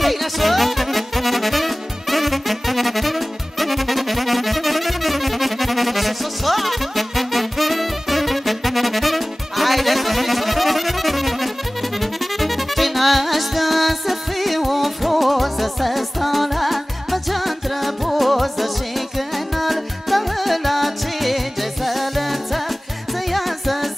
Păi, Bine, soare!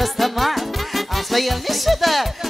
blestemat Asta el nişidir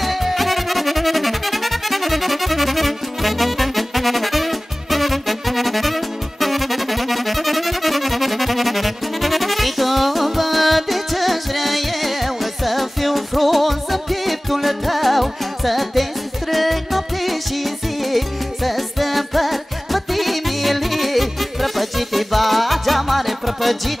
amăgit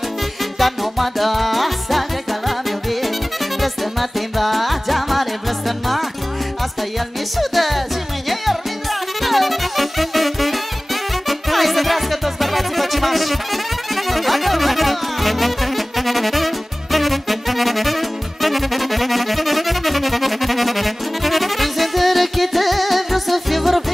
Ca nomadă asta că l-am iubit. Blestemate-mi bagea mare blestemate Asta el mi-și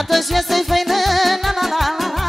Atunci viața-i faină, la la la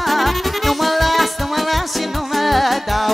Nu mă las, nu mă las și nu mă dau.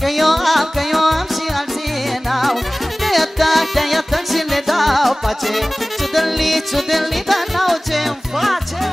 Că eu am, că eu am și alții n-au. Le atac, de atac și le dau pace. Ciudăli, ciudăli, dar n-au ce-mi face.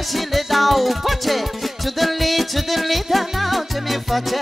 mână și le dau pace. Ciudârli, ciudârli, dar n-au ce mi face.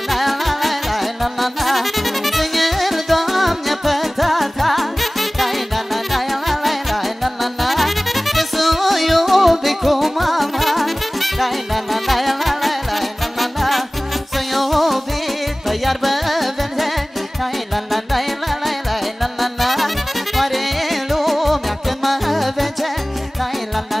la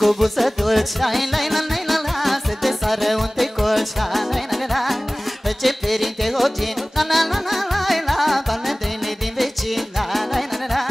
la la la la la Să te sară un te colci La la la la la Pe ce perinte ogin La la la la la la Palmedele din vecin. La la la la la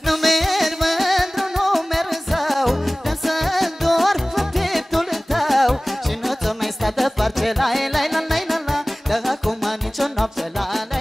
Nu merg mândru, nu merg zău Dar să dor pe pieptul tău. Și nu ți-o mai sta departe. La la la la la la Că acum nicio noapte. La la la la la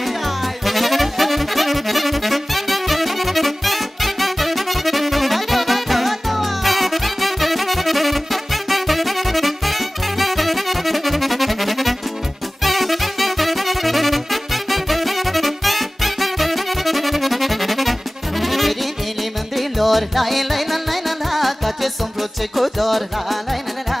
dor La la la la la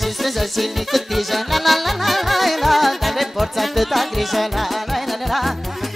Și strângă și mică grijă La la la la la la Dar le porți atâta grijă La la la la la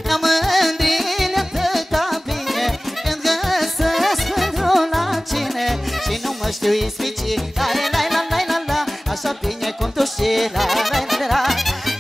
La mândrile atâta bine Când găsesc pentru la cine Și nu mă știu ispici La la la la la la la Așa bine cum tu știi La la la la la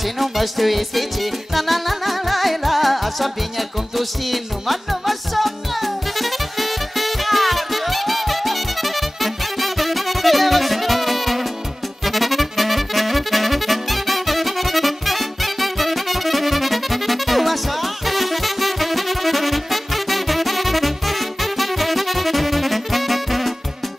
Și nu mă știu ispici La la la la la la Așa bine cum tu știi Numai, numai așa Așa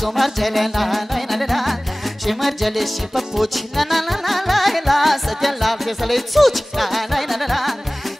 luam și mărgele La la la la la Și mărgele și păpuci La la la la la la Să te largă să le țuci La la la la la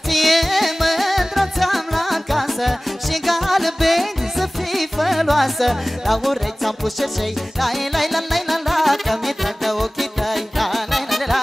Ție mândră ți-am la casă Și galbeni să fii făloasă La urechi ți-am pus cercei La la la la la la Că mi-e drag de ochii tăi La la la la la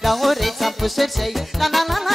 La urechi ți-am pus cercei La la la la la la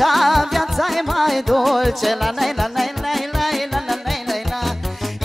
așa viața e mai dulce La nai, la nai, la nai, la nai, la nai, la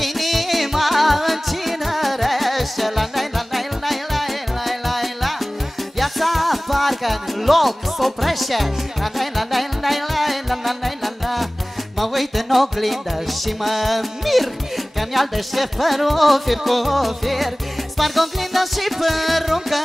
Inima încinerește La nai, la nai, la nai, la nai, la Viața parcă în loc se oprește La nai, la nai, la nai, la nai, la Mă uit în oglindă și mă mir Că mi-al deștept părul fir cu fir Sparg oglinda și părul că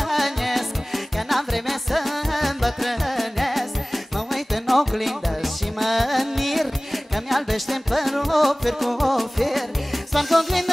confer, confer S-a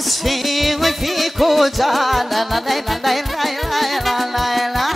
și voi fi cu la la la la la la la la la la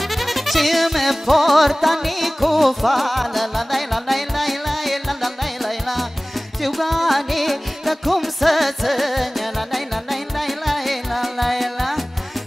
Și îmi porta cu fală la la la la la la la la la la la Știu banii că cum să ține la la la la la la la la la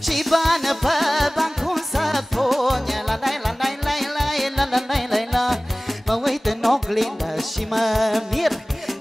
Și bani pe bani cum să pune la la la la la la la la la la la Mă uit în oglindă și mă mir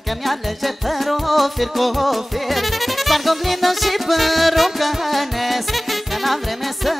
Că mi-alege părul fir cu fir Sparg oglindă și părul cănesc Că n-am vreme să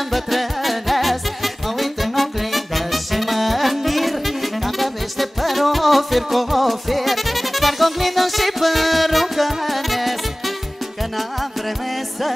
îmbătrânesc. Mă uit în oglindă și mă mir Că mi avește părul fir cu fir. Sparg oglindă și părul cănesc Că n-am vreme să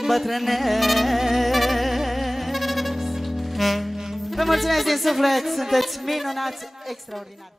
îmbătrânesc. Vă mulțumesc din suflet, sunteți minunați, extraordinari